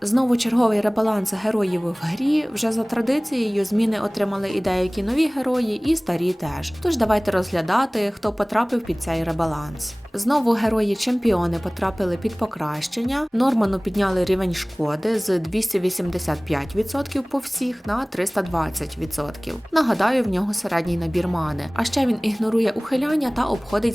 Знову черговий ребаланс героїв в грі. Вже за традицією зміни отримали і деякі нові герої, і старі теж. Тож давайте розглядати, хто потрапив під цей ребаланс. Знову герої-чемпіони потрапили під покращення. Норману підняли рівень шкоди з 285% по всіх на 320%. Нагадаю, в нього середній набір мани. А ще він ігнорує ухиляння та обходить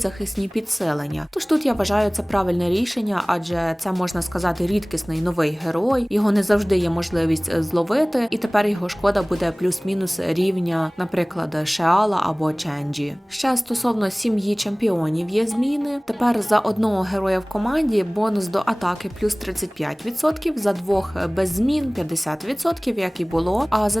захисні підсилення. Тож тут я вважаю це правильне рішення, адже це можна сказати рідкісний новий герой. Його не завжди є можливість е, зловити, і тепер його шкода буде плюс-мінус рівня, наприклад, Шеала або Ченджі. Ще стосовно сім'ї чемпіонів є зміни. Тепер за одного героя в команді бонус до атаки плюс 35%, за двох е, без змін 50%, як і було, а за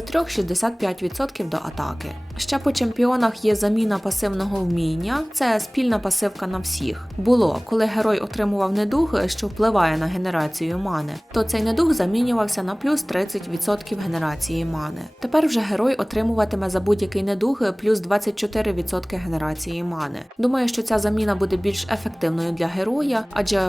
трьох 65% до атаки. Ще по чемпіонах є заміна пасивного вміння. Це спільна пасивка на всіх. Було, коли герой отримував недуг, що впливає на генерацію мани, то цей недуг замінювався на плюс 30% генерації мани. Тепер вже герой отримуватиме за будь-який недуг плюс 24% генерації мани. Думаю, що ця заміна буде більш ефективною для героя, адже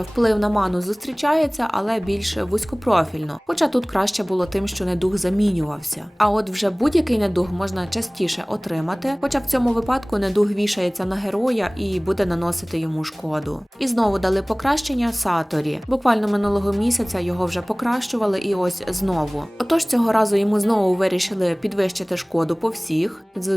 вплив на ману зустрічається, але більш вузькопрофільно. Хоча тут краще було тим, що недуг замінювався. А от вже будь-який недуг можна частіше отримати, хоча в цьому випадку недуг вішається на героя і буде наносити йому шкоду. І знову дали покращення Саторі. Буквально минулого місяця його вже покращували, і ось знову. Отож цього разу йому знову вирішили підвищити шкоду по всіх з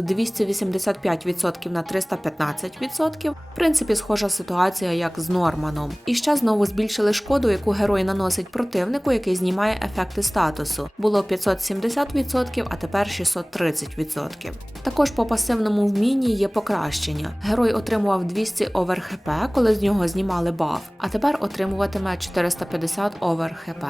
285% на 315%. В принципі, схожа ситуація, як з Норманом. І ще знову збільшили шкоду, яку герой наносить противнику, який знімає ефекти статусу. Було 570%, а тепер 630%. Також по пасивному вмінні є покращення. Герой отримував 200 овер хп, коли з нього знімали баф, а тепер отримуватиме 450 овер хп.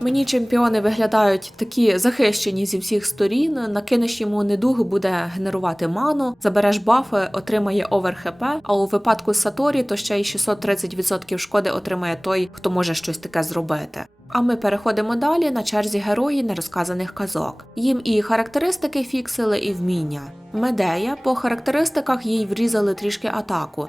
Мені чемпіони виглядають такі захищені зі всіх сторін. Накинеш йому недуг, буде генерувати ману, забереш бафи, отримає овер хп. А у випадку з Саторі, то ще й 630% шкоди отримає той, хто може щось таке зробити. А ми переходимо далі на черзі герої нерозказаних казок. Їм і характеристики фіксили, і вміння. Медея по характеристиках їй врізали трішки атаку.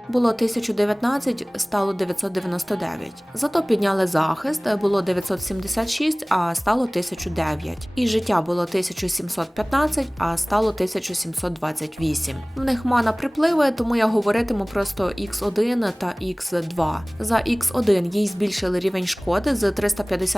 Було 1019, стало 999. Зато підняли захист, було 976, а стало 1009. І життя було 1715, а стало 1728. В них мана припливи, тому я говоритиму просто X1 та X2. За X1 їй збільшили рівень шкоди з 350%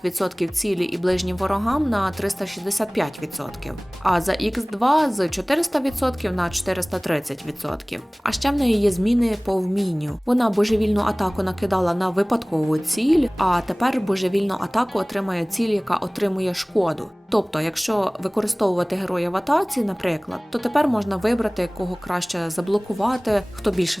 цілі і ближнім ворогам на 365%, а за X2 з 400% на 430%. А ще в неї є зміни по вмінню. Вона божевільну атаку накидала на випадкову ціль, а тепер божевільну атаку отримає ціль, яка отримує шкоду. Тобто, якщо використовувати героя в атаці, наприклад, то тепер можна вибрати, кого краще заблокувати, хто більше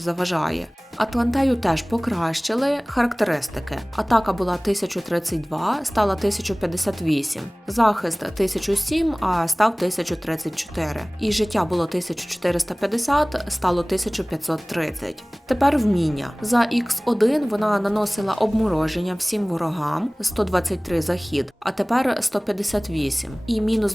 заважає. Атлантею теж покращили характеристики. Атака була 1032, стала 1058, захист 1007, а став 1034. І життя було 1450, стало 1530. Тепер вміння. За Х1 вона наносила обмороження всім ворогам 123 захід, а тепер 158. І мінус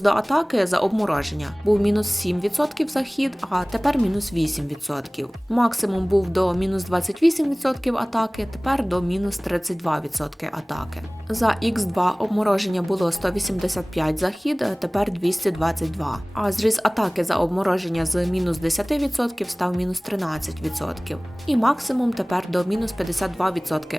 до атаки за обмороження був мінус 7% захід, а тепер мінус 8%. Максимум був до мінус 28% атаки, тепер до мінус 32% атаки. За Х2 обмороження було 185 захід, тепер 222. А зріз атаки за обмороження з мінус 10% став мінус 13%. І максимум тепер до мінус 52%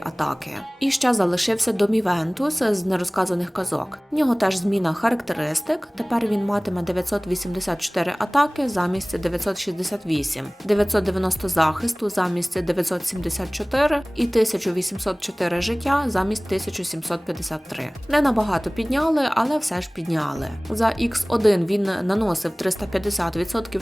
атаки. І ще залишився Домівентус з нерозказаних казок. В нього теж зміна характеристик. Тепер він матиме 984 атаки замість 968, 990 захисту замість 974 і 1804 життя замість 1753. Не набагато підняли, але все ж підняли. За Х1 він наносив 350%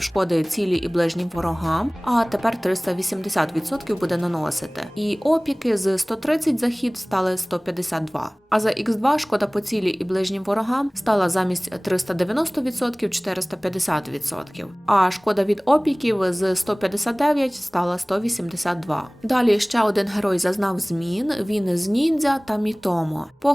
шкоди цілі і ближнім ворогам, а тепер 380% буде наносити. І опіки з 130 захід стали 152. А за Х2 шкода по цілі і ближнім ворогам стала стала замість 390% 450%, а шкода від опіків з 159 стала 182. Далі ще один герой зазнав змін. Він з ніндзя та мітомо. По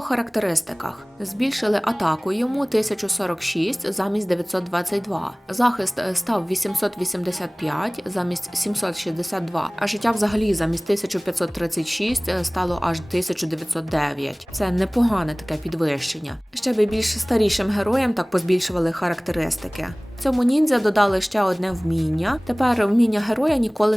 характеристиках збільшили атаку йому 1046 замість 922. Захист став 885 замість 762, а життя взагалі замість 1536 е, стало аж 1909. Це непогане таке підвищення. Ще би більш старішим героям так позбільшували характеристики. Цьому ніндзя додали ще одне вміння. Тепер вміння героя ніколи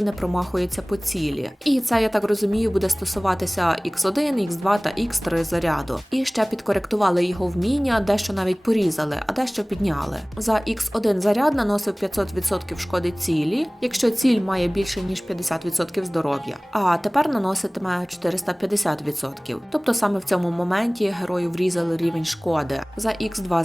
не промахується по цілі. І це, я так розумію, буде стосуватися X1, X2 та X3 заряду. І ще підкоректували його вміння, дещо навіть порізали, а дещо підняли. За X1 заряд наносив 500% шкоди цілі, якщо ціль має більше ніж 50% здоров'я. А тепер наноситиме 450%. Тобто саме в цьому моменті герою врізали рівень шкоди. За X2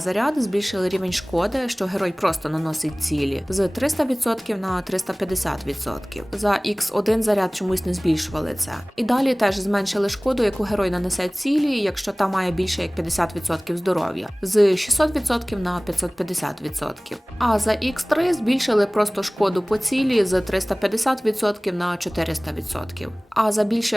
заряд збільшили рівень шкоди, що герой просто наносить цілі з 300% на 350%. За X1 заряд чомусь не збільшували це. І далі теж зменшили шкоду, яку герой нанесе цілі, якщо та має більше як 50% здоров'я, з 600% на 550%. А за X3 збільшили просто шкоду по цілі з 350% на 400%. А за більше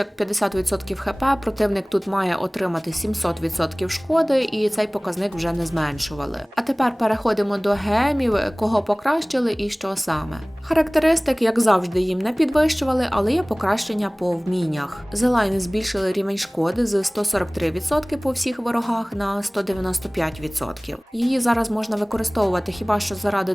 як 50% ХП противник тут має отримати 700% шкоди, і цей показник вже не зменшували. А тепер переходимо до гемів, кого покращили і що саме. Характеристик, як завжди, їм не підвищували, але є покращення по вміннях. Зелайни збільшили рівень шкоди з 143% по всіх ворогах на 195%. Її зараз можна використовувати хіба що заради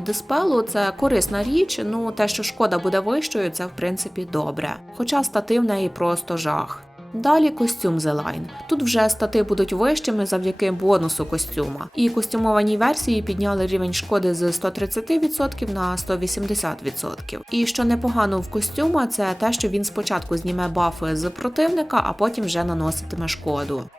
диспелу, це корисна річ. Ну те, що шкода буде вищою, це в принципі добре. Хоча стати в неї просто жах. Далі костюм The Line. Тут вже стати будуть вищими завдяки бонусу костюма. І костюмованій версії підняли рівень шкоди з 130% на 180%. І що непогано в костюма, це те, що він спочатку зніме бафи з противника, а потім вже наноситиме шкоду.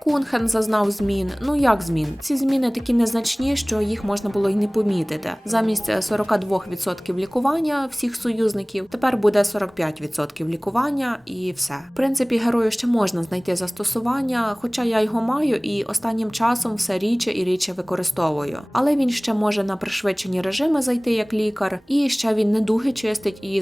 Кунхен зазнав змін. Ну як змін? Ці зміни такі незначні, що їх можна було й не помітити. Замість 42% лікування всіх союзників тепер буде 45% лікування і все. В принципі, герою ще можна знайти застосування, хоча я його маю і останнім часом все рідше і рідше використовую. Але він ще може на пришвидшені режими зайти як лікар, і ще він недуги чистить і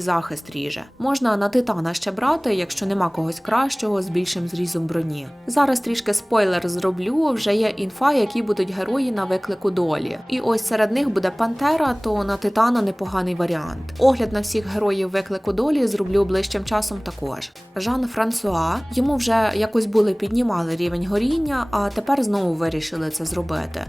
захист ріже. Можна на титана ще брати, якщо нема когось кращого з більшим зрізом броні. Зараз трішки спойлер зроблю. Вже є інфа, які будуть герої на виклику долі. І ось серед них буде Пантера, то на титана непоганий варіант. Огляд на всіх героїв виклику долі зроблю ближчим часом також. Жан Франсуа йому вже якось були піднімали рівень горіння, а тепер знову вирішили це зробити.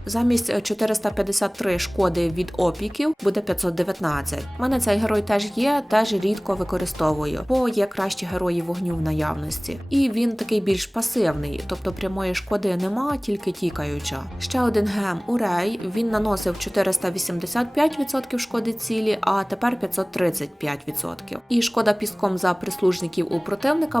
Замість 453 шкоди від опіків буде 519. У мене цей герой теж є, теж рідко використовую, бо є кращі герої вогню в наявності. І він такий більш пасивний, тобто прямої шкоди нема, тільки тікаюча. Ще один гем Урей. Він наносив 485% шкоди цілі, а тепер 535%. І шкода піском за прислужників у противника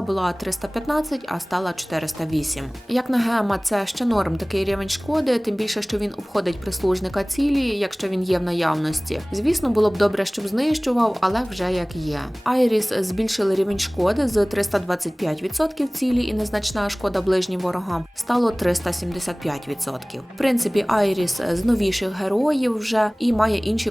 була 315, а стала 408. Як на гема, це ще норм такий рівень шкоди, тим більше, що він обходить прислужника цілі, якщо він є в наявності. Звісно, було б добре, щоб знищував, але вже як є. Айріс збільшили рівень шкоди з 325% цілі і незначна шкода ближнім ворогам стало 375%. В принципі, Айріс з новіших героїв вже і має інші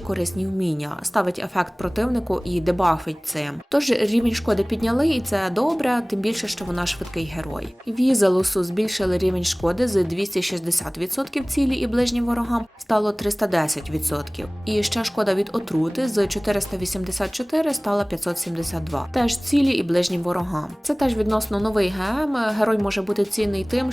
корисні вміння, ставить ефект противнику і дебафить цим. Тож рівень шкоди підняли, і це добре, тим більше, що вона швидкий герой. Візелусу збільшили рівень шкоди з 260% цілі і ближнім ворогам стало 310%. І ще шкода від отрути з 484 стала 572. Теж цілі і ближнім ворогам. Це теж відносно новий ГМ. Герой може бути цінний тим,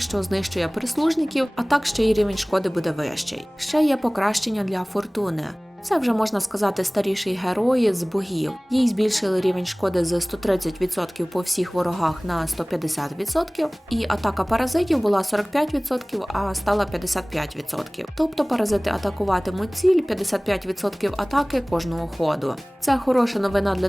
що знищує прислужників, а так ще й рівень шкоди буде вищий. Ще є покращення для фортуни. Це вже можна сказати старіший герой з богів. Їй збільшили рівень шкоди з 130% по всіх ворогах на 150%, і атака паразитів була 45%, а стала 55%. Тобто паразити атакуватимуть ціль 55% атаки кожного ходу. Це хороша новина для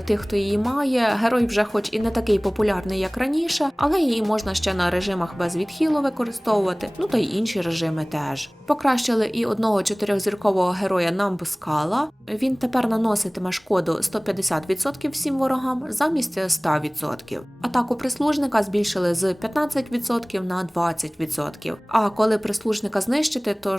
тих, хто її має. Герой вже, хоч і не такий популярний, як раніше, але її можна ще на режимах без відхилу використовувати, ну та й інші режими теж. Покращили і одного чотирьохзіркового героя Намбускала, додала. Він тепер наноситиме шкоду 150% всім ворогам замість 100%. Атаку прислужника збільшили з 15% на 20%. А коли прислужника знищити, то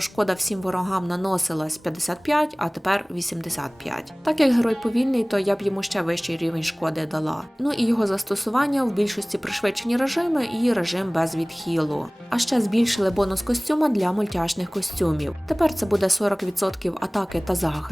шкода всім ворогам наносилась 55, а тепер 85. Так як герой повільний, то я б йому ще вищий рівень шкоди дала. Ну і його застосування в більшості пришвидшені режими і режим без відхилу. А ще збільшили бонус костюма для мультяшних костюмів. Тепер це буде 40% атаки та захисту,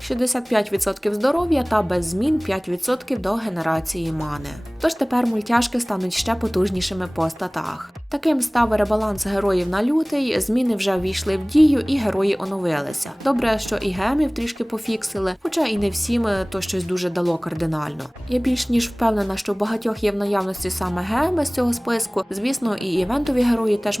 65% здоров'я та без змін 5% до генерації мани. Тож тепер мультяшки стануть ще потужнішими по статах. Таким став ребаланс героїв на лютий, зміни вже ввійшли в дію і герої оновилися. Добре, що і гемів трішки пофіксили, хоча і не всім е, то щось дуже дало кардинально. Я більш ніж впевнена, що в багатьох є в наявності саме геми з цього списку. Звісно, і івентові герої теж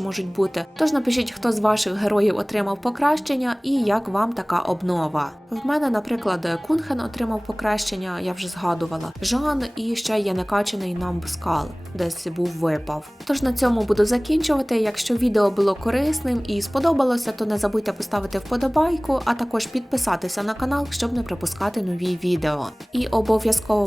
можуть бути. Тож напишіть, хто з ваших героїв отримав покращення і як вам така обнова. В мене, наприклад, Кунхен отримав покращення, я вже згадувала. Жан і ще є некачений Намбскал, десь був випав. Тож на цьому буду закінчувати. Якщо відео було корисним і сподобалося, то не забудьте поставити вподобайку, а також підписатися на канал, щоб не пропускати нові відео. І обов'язково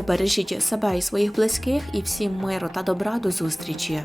бережіть себе і своїх близьких, і всім миру та добра до зустрічі!